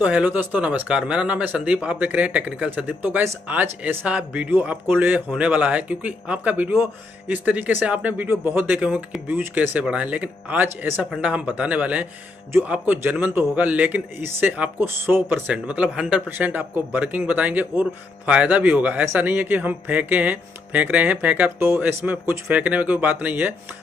तो हेलो दोस्तों, नमस्कार। मेरा नाम है संदीप, आप देख रहे हैं टेक्निकल संदीप। तो गाइस आज ऐसा वीडियो आपको लिए होने वाला है, क्योंकि आपका वीडियो, इस तरीके से आपने वीडियो बहुत देखे होंगे कि व्यूज़ कैसे बढ़ाएँ, लेकिन आज ऐसा फंडा हम बताने वाले हैं, जो आपको जन्मन तो होगा, लेकिन इससे आपको सौ परसेंट मतलब हंड्रेड परसेंट आपको वर्किंग बताएँगे और फ़ायदा भी होगा। ऐसा नहीं है कि हम फेंके हैं, फेंक रहे हैं, फेंका तो इसमें कुछ फेंकने में कोई बात नहीं है।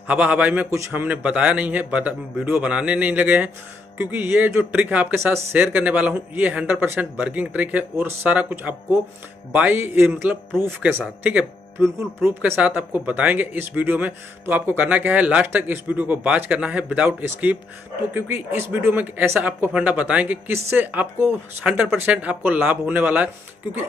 हवा हवाई में कुछ हमने बताया नहीं है वीडियो बनाने नहीं लगे हैं। क्योंकि ये जो ट्रिक आपके साथ शेयर करने वाला हूँ, ये हंड्रेड परसेंट वर्किंग ट्रिक है और सारा कुछ आपको बाई मतलब प्रूफ के साथ, ठीक है? बिल्कुल प्रूफ के साथ आपको बताएँगे इस वीडियो में। तो आपको करना क्या है, लास्ट तक इस वीडियो को बाच करना है विदाउट स्किप तो क्योंकि इस वीडियो में ऐसा आपको फंडा बताएँगे किससे आपको हंड्रेड आपको लाभ होने वाला है, क्योंकि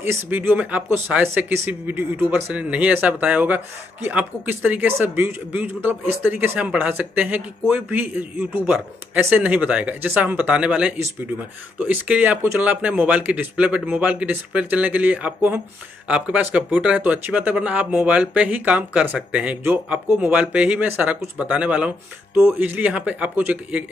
इस वीडियो में आपको शायद से किसी भी वीडियो यूट्यूबर से नहीं ऐसा बताया होगा कि आपको किस तरीके से व्यूज़ व्यूज़ मतलब इस तरीके से हम बढ़ा सकते हैं कि कोई भी यूट्यूबर ऐसे नहीं बताएगा, जैसा हम बताने वाले हैं इस वीडियो में। तो इसके लिए आपको चलना अपने मोबाइल की डिस्प्ले पर मोबाइल की डिस्प्ले चलने के लिए आपको हम, आपके पास कंप्यूटर है तो अच्छी बात है, वरना आप मोबाइल पे ही काम कर सकते हैं। जो आपको मोबाइल पे ही मैं सारा कुछ बताने वाला हूँ। तो इजली यहाँ पे आपको एक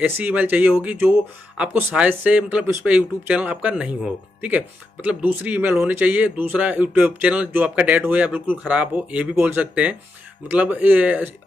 ऐसी ईमेल चाहिए होगी जो आपको शायद से मतलब इस पर यूट्यूब चैनल आपका नहीं हो, ठीक है? मतलब दूसरी ईमेल होनी चाहिए, दूसरा यूट्यूब चैनल जो आपका डेड हो या बिल्कुल ख़राब हो, ये भी बोल सकते हैं। मतलब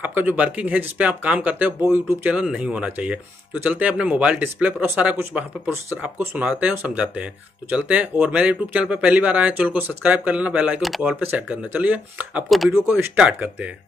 आपका जो वर्किंग है जिसपे आप काम करते हैं, वो यूट्यूब चैनल नहीं होना चाहिए। तो चलते हैं अपने मोबाइल डिस्प्ले पर और सारा कुछ वहाँ पर प्रोसेसर आपको सुनाते हैं और समझाते हैं। तो चलते हैं और मेरे यूट्यूब चैनल पर पहली बार आए चैनल को सब्सक्राइब कर लेना बेल आइकन कॉल पर सेट करना। चलिए आपको वीडियो को स्टार्ट करते हैं।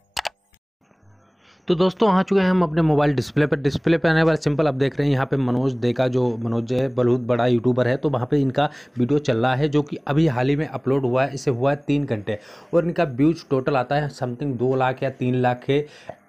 तो दोस्तों आ चुके हैं हम अपने मोबाइल डिस्प्ले पर। डिस्प्ले पर आने वाला सिंपल आप देख रहे हैं यहाँ पे मनोज दे का जो मनोज है बहुत बड़ा यूट्यूबर है तो वहाँ पे इनका वीडियो चल रहा है जो कि अभी हाल ही में अपलोड हुआ है इसे हुआ है तीन घंटे। और इनका व्यूज़ टोटल आता है समथिंग दो लाख या तीन लाख के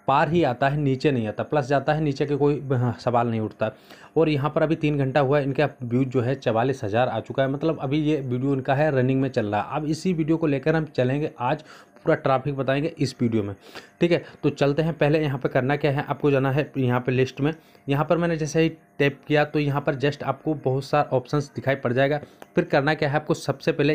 पार ही आता है नीचे नहीं आता। प्लस जाता है नीचे के कोई हाँ, सवाल नहीं उठता। और यहाँ पर अभी तीन घंटा हुआ है इनका व्यूज़ जो है चवालीस हज़ार आ चुका है। मतलब अभी ये वीडियो इनका है रनिंग में चल रहा है। अब इसी वीडियो को लेकर हम चलेंगे आज पूरा ट्रैफ़िक बताएँगे इस वीडियो में। ठीक है? तो चलते हैं पहले यहाँ पर करना क्या है, आपको जाना है यहाँ पर लिस्ट में। यहाँ पर मैंने जैसे ही टैप किया तो यहाँ पर जस्ट आपको बहुत सारा ऑप्शंस दिखाई पड़ जाएगा। फिर करना क्या है, आपको सबसे पहले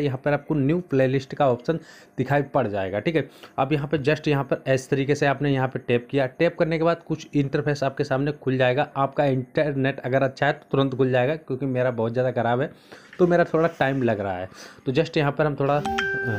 यहाँ पर आपको न्यू प्लेलिस्ट का ऑप्शन दिखाई पड़ जाएगा। ठीक है? अब यहाँ पर जस्ट यहाँ पर इस तरीके से आपने यहाँ पर टैप किया। टैप करने के बाद कुछ इंटरफेस आपके सामने खुल जाएगा। आपका इंटरनेट अगर अच्छा है तो तुरंत खुल जाएगा क्योंकि मेरा बहुत ज़्यादा ख़राब है तो मेरा थोड़ा टाइम लग रहा है। तो जस्ट यहाँ पर हम थोड़ा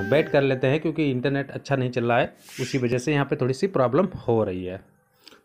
वेट कर लेते हैं क्योंकि इंटरनेट अच्छा नहीं चल रहा है, उसी वजह से यहाँ पर थोड़ी सी प्रॉब्लम हो रही है।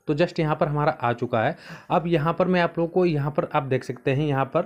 तो जस्ट यहाँ पर हमारा आ चुका है। अब यहाँ पर मैं आप लोगों को यहाँ पर आप देख सकते हैं यहाँ पर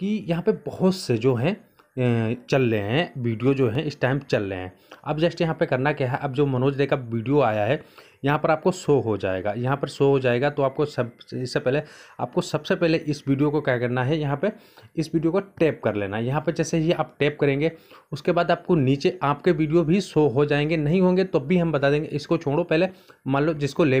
कि यहाँ पे बहुत से जो हैं चल रहे हैं वीडियो जो हैं, इस टाइम चल रहे हैं। अब जस्ट यहाँ पे करना क्या है, अब जो मनोज डे का वीडियो आया है यहाँ पर आपको शो हो जाएगा। यहाँ पर शो हो जाएगा तो आपको सब, इससे पहले आपको सबसे पहले इस वीडियो को क्या करना है, यहाँ पे इस वीडियो को टैप कर लेना है। यहाँ पर जैसे ही आप टैप करेंगे, उसके बाद आपको नीचे आपके वीडियो भी शो हो जाएँगे, नहीं होंगे तो भी हम बता देंगे। इसको छोड़ो, पहले मान लो जिसको ले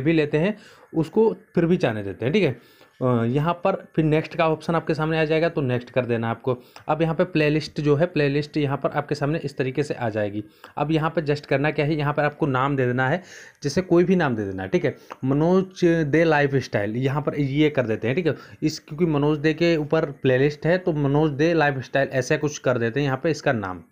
भी लेते हैं, उसको फिर भी जाने देते हैं, ठीक है? यहाँ पर फिर नेक्स्ट का ऑप्शन आपके सामने आ जाएगा तो नेक्स्ट कर देना आपको। अब यहाँ पे प्लेलिस्ट जो है प्लेलिस्ट यहाँ पर आपके सामने इस तरीके से आ जाएगी। अब यहाँ पर जस्ट करना क्या है, यहाँ पर आपको नाम दे देना है, जैसे कोई भी नाम दे देना है, ठीक है? मनोज दे लाइफ स्टाइल यहाँ पर ये कर देते हैं, ठीक है? इस, क्योंकि मनोज दे के ऊपर प्लेलिस्ट है तो मनोज दे लाइफ स्टाइल ऐसा कुछ कर देते हैं यहाँ पर इसका नाम।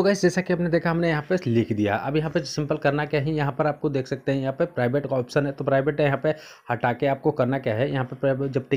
तो गैस जैसा कि आपने देखा, हमने यहाँ पे लिख दिया। अब यहाँ पे सिंपल करना क्या है? यहाँ पर आपको देख सकते हैं, यहाँ पे प्राइवेट का ऑप्शन है तो प्राइवेट यहाँ पे हटा के आपको करना क्या है? यहाँ पे जब